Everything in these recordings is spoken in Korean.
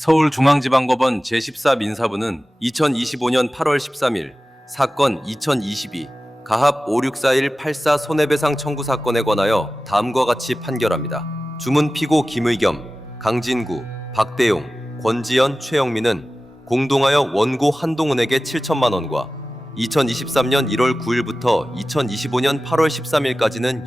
서울중앙지방법원 제14 민사부는 2025년 8월 13일 사건 2022 가합 564184 손해배상 청구 사건에 관하여 다음과 같이 판결합니다. 주문 피고 김의겸, 강진구, 박대용, 권지연, 최영민은 공동하여 원고 한동훈에게 7천만 원과 2023년 1월 9일부터 2025년 8월 13일까지는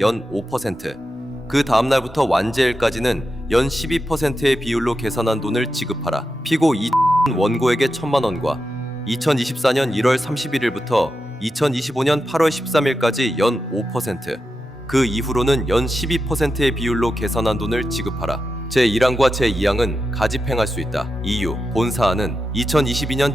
연 5%, 그 다음 날부터 완제일까지는 연 12%의 비율로 계산한 돈을 지급하라. 피고 이 원고에게 1천만 원과 2024년 1월 31일부터 2025년 8월 13일까지 연 5%, 그 이후로는 연 12%의 비율로 계산한 돈을 지급하라. 제1항과 제2항은 가집행할 수 있다. 이유, 본 사안은 2022년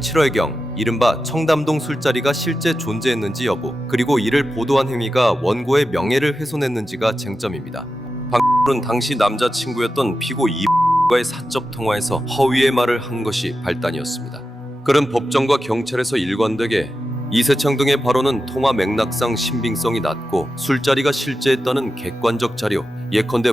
7월경 이른바 청담동 술자리가 실제 존재했는지 여부, 그리고 이를 보도한 행위가 원고의 명예를 훼손했는지가 쟁점입니다. 박은 당시 남자친구였던 피고 이과의 사적 통화에서 허위의 말을 한 것이 발단이었습니다. 그는 법정과 경찰에서 일관되게 이세창 등의 발언은 통화 맥락상 신빙성이 낮고 술자리가 실제했다는 객관적 자료, 예컨대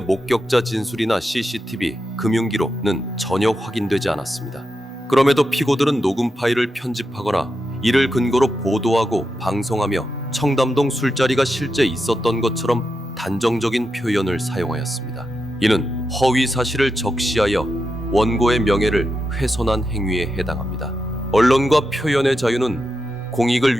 목격자 진술이나 CCTV, 금융기록은 전혀 확인되지 않았습니다. 그럼에도 피고들은 녹음 파일을 편집하거나 이를 근거로 보도하고 방송하며 청담동 술자리가 실제 있었던 것처럼 단정적인 표현을 사용하였습니다. 이는 허위 사실을 적시하여 원고의 명예를 훼손한 행위에 해당합니다. 언론과 표현의 자유는 공익을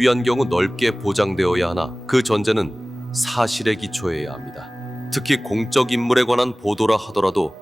위한 경우 넓게 보장되어야 하나 그 전제는 사실에 기초해야 합니다. 특히 공적 인물에 관한 보도라 하더라도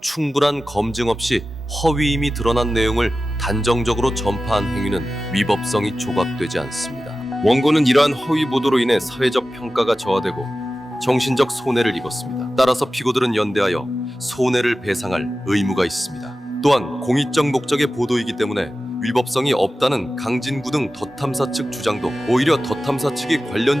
충분한 검증 없이 허위임이 드러난 내용을 단정적으로 전파한 행위는 위법성이 조각되지 않습니다. 원고는 이러한 허위 보도로 인해 사회적 평가가 저하되고 정신적 손해를 입었습니다. 따라서 피고들은 연대하여 손해를 배상할 의무가 있습니다. 또한 공익적 목적의 보도이기 때문에 위법성이 없다는 강진구 등 덧탐사 측 주장도 오히려 덧탐사 측이 관련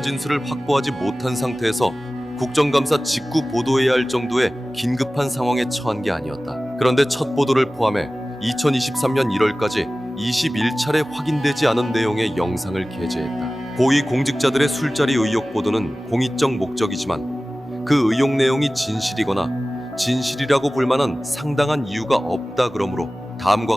진술을 확보하지 못한 상태에서 국정감사 직후 보도해야 할 정도의 긴급한 상황에 처한 게 아니었다. 그런데 첫 보도를 포함해 2023년 1월까지 21차례 확인되지 않은 내용의 영상을 게재했다. 고위 공직자들의 술자리 의혹 보도는 공익적 목적이지만 그 의혹 내용이 진실이거나 진실이라고 볼 만한 상당한 이유가 없다 그러므로 다음과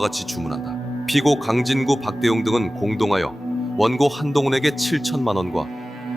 같이 주문한다. 피고 강진구 박대용 등은 공동하여 원고 한동훈에게 7천만 원과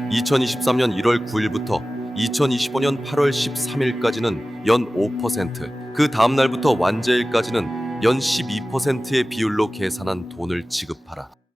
2023년 1월 9일부터 2025년 8월 13일까지는 연 5%, 그 다음 날부터 완제일까지는 연 12%의 비율로 계산한 돈을 지급하라.